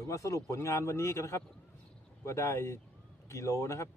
ดี๋ยวมาสรุปผลงานวันนี้กันนะครับ ว่าได้กี่โลนะครับ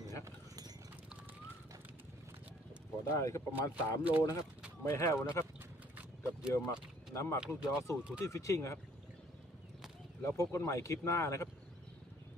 นี่ฮะ พอได้ก็ประมาณ 3 โลนะครับ ไม่แห้วนะครับ กับเหยื่อหมักน้ำหมักลูกยอสูตรสูตรที่ฟิชชิ่งนะครับ แล้วพบกันใหม่คลิปหน้านะครับ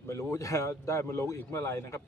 ไม่รู้จะได้มาลงอีกเมื่อไหร่นะครับ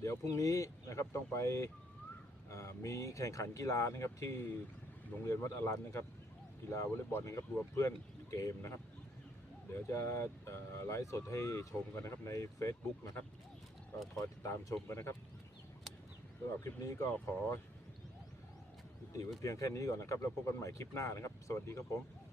เดี๋ยวพรุ่งนี้นะครับต้องไปมีแข่งขันกีฬานะครับที่โรงเรียนวัดอรันนะครับ กีฬาวอลเลย์บอลนะครับรวมเพื่อนเกมนะครับ เดี๋ยวจะไลฟ์สดให้ชมกันนะครับใน Facebook นะครับก็คอยติดตามชมกันนะครับสำหรับคลิปนี้ก็ขอ ติไว้เพียงแค่นี้ก่อนนะครับ แล้วพบกันใหม่คลิปหน้านะครับ สวัสดีครับผม